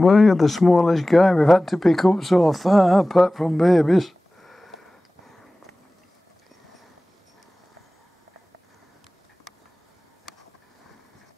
Well, you're the smallest guy we've had to pick up so far, apart from babies.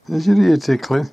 Is your ear tickling?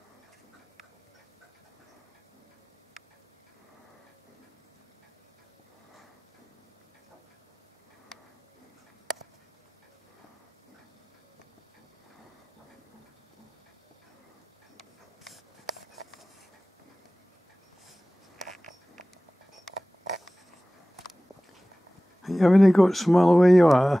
You haven't got smell where you are?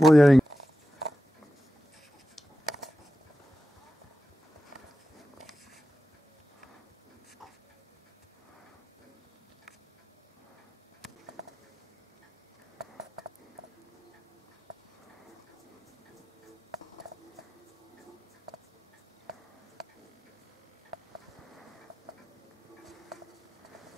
Well, you're in.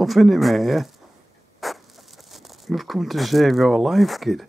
It, mate, yeah? We've come to save your life, kid.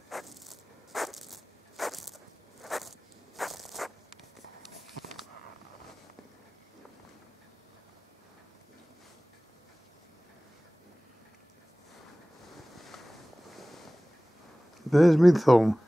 There's my thumb.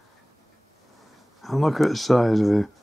And look at the size of it.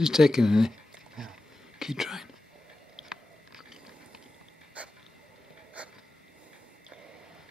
She's taking it. Eh? Yeah. Keep trying.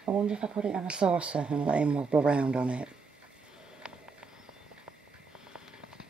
I wonder if I put it on a saucer and let him wobble around on it.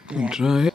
And Yeah. try it.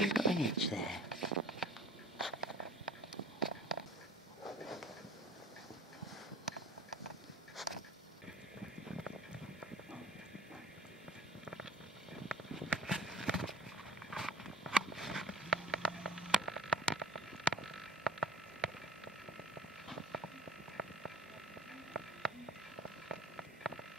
You've got an itch there.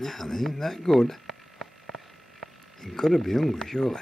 Now, they ain't that good. You've got to be hungry, surely.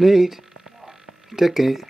Neat. Take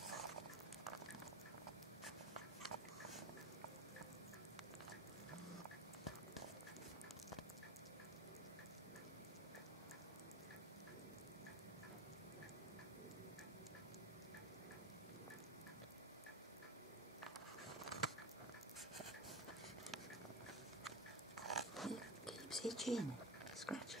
It's itching, scratching.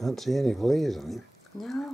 Can't see any fleas on him. No.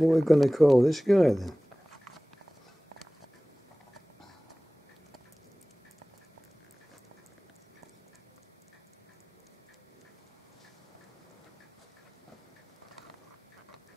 What are we going to call this guy then?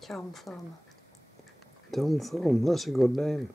Tom Thumb. Tom Thumb, that's a good name.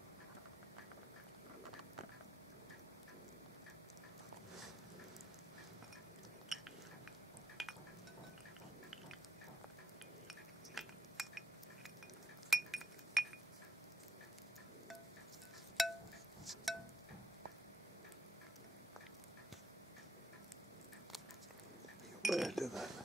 You better that.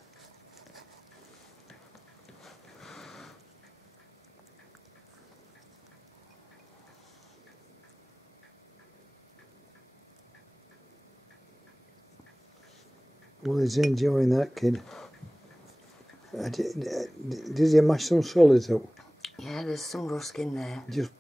Well, he's enjoying that, kid. Uh, Did, did you mash some solids up? Yeah, there's some rusk in there. Just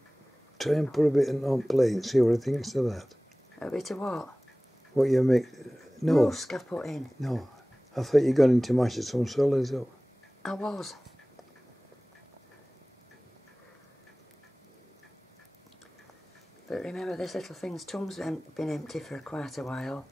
try and put a bit on plate and see what he thinks of that. A bit of what? What you make? No, Rusk I put in. no. I thought you got him to mash some solids up. I was. But remember, this little thing's tum's em- been empty for quite a while.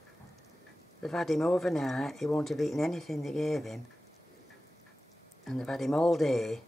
They've had him overnight. He won't have eaten anything they gave him. And they've had him all day.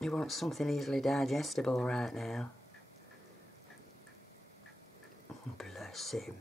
He wants something easily digestible right now. Bless him.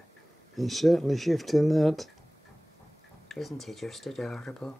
He's certainly shifting that. Isn't he just adorable?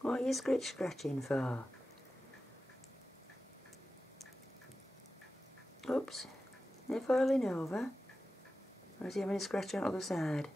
what are you scratch scratching for? Oops, they're falling over. Or is he having a scratch on the other side?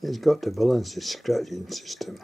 He's got to balance his scratching system.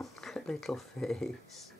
Little face.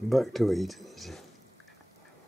Back to eating, is he?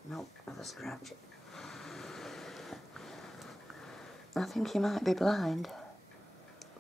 Nope, another scratch. I think he might be blind.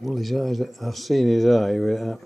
Well, his eyes, I've seen his eye with that.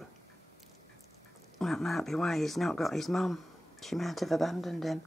That might be why he's not got his mum. She might have abandoned him.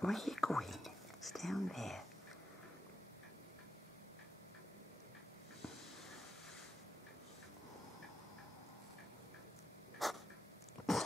Where are you going? It's down there.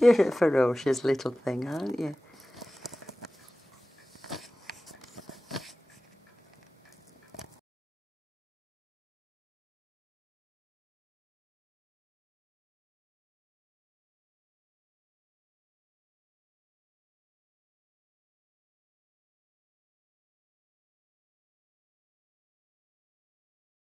You're a ferocious little thing, aren't you?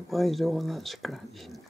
Why is all that scratching?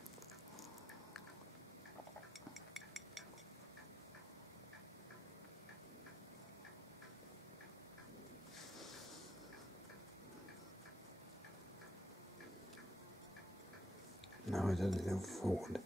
had enough food.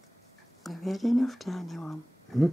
Have you had enough, tiny one? Hmm?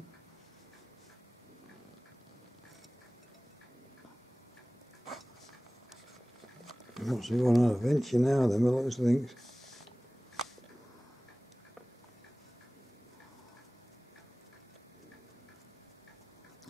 What's he going on a venture now, the looks of things?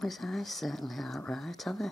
His eyes certainly aren't right, are they?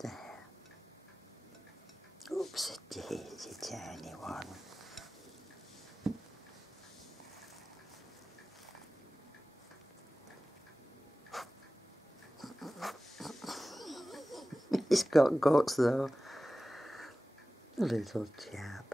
There. Oops, a daisy, tiny one. He's got guts though. Little chap.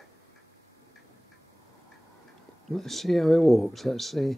Let's see how he walks, let's see.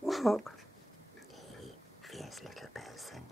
Walk. Fierce little person.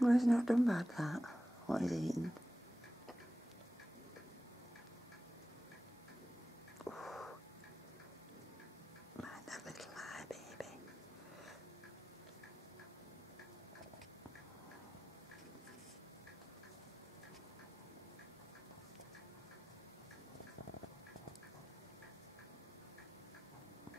Well, he's not done bad, that. What he's eating.